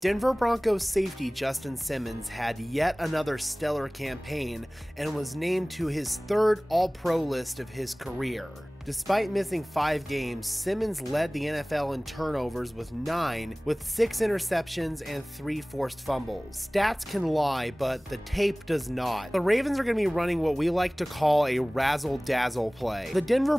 Denver Broncos safety Justin Simmons had yet another stellar campaign and was named to his third All Pro list of his career. Despite missing five games, Simmons led the NFL in turnovers with nine, with six interceptions and three forced fumbles. Stats can lie, but the tape does not. The Ravens are going to be running what we like to call a razzle dazzle play. The Denver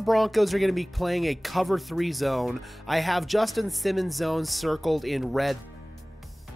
Broncos are going to be playing a cover three zone. I have Justin Simmons zone circled in red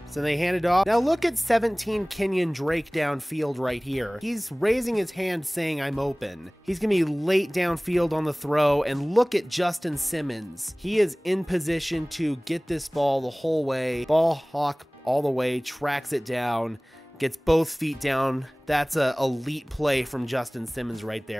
so they hand it off. Now look at 17 Kenyon Drake downfield right here. He's raising his hand saying I'm open. He's going to be late downfield on the throw and look at Justin Simmons. He is in position to get this ball the whole way. Ball hawk all the way, tracks it down, gets both feet down. That's a elite play from Justin Simmons right there.